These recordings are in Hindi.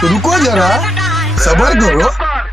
तो रुको जरा सबर करो।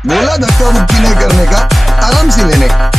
बोला धक्का मुक्की नहीं करने का आराम से लेने का।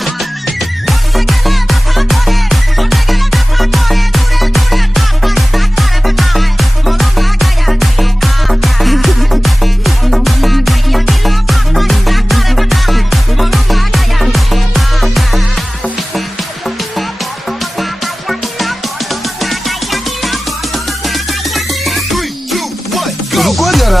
रुको जरा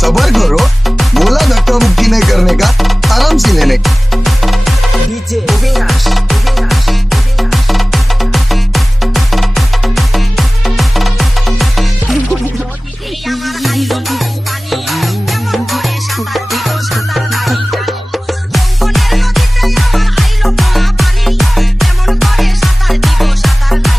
सबर करो बोला धक्का मुक्की नहीं करने का।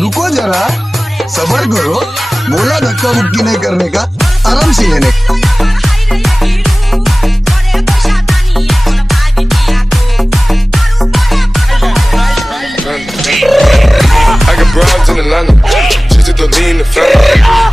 रुको जरा सबर करो बोला धक्का मुक्की नहीं करने का आराम से लेने का.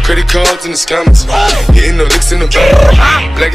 Credit cards in the scammers. Hitting the licks in the bank.